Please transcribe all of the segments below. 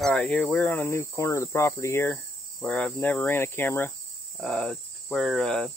Alright, here we're on a new corner of the property here where I've never ran a camera. Uh, where uh,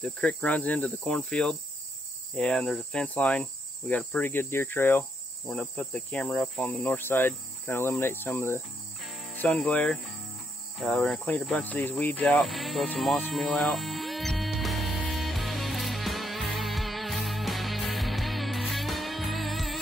the creek runs into the cornfield and there's a fence line. We got a pretty good deer trail. We're going to put the camera up on the north side, kind of eliminate some of the sun glare. Uh, we're going to clean a bunch of these weeds out, throw some monster meal out.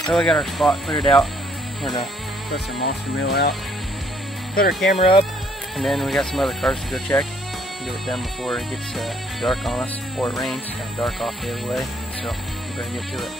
So we got our spot cleared out. We're to put some monster meal out, put our camera up, and then we got some other cars to go check. Get it done before it gets uh, dark on us, before it rains. It's kind of dark off the other way, so we better get to it.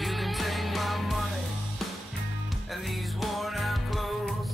You can take my money and these worn out clothes,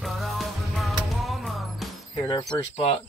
but I'll be my woman. Here's our first spot.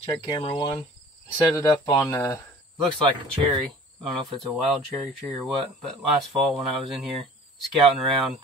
Check camera one. Set it up on, uh, looks like a cherry. I don't know if it's a wild cherry tree or what, but last fall when I was in here scouting around,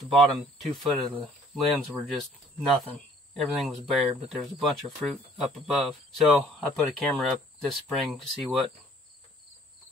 the bottom two foot of the limbs were just nothing. Everything was bare, but there was a bunch of fruit up above. So I put a camera up this spring to see what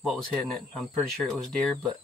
what was hitting it. I'm pretty sure it was deer, but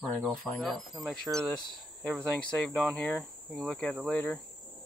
we're gonna go find out. I'll make sure this everything's saved on here. We can look at it later.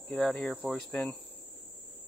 Get out of here before we spend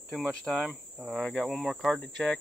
too much time. Uh, I got one more card to check.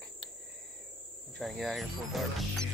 I'm trying to get out of here before dark.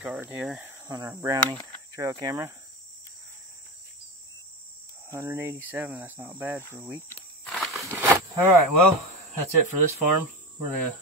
Card here on our Browning trail camera. 187, that's not bad for a week. Alright, well, that's it for this farm. We're gonna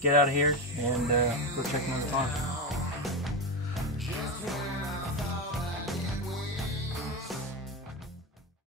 get out of here and uh, go check another farm.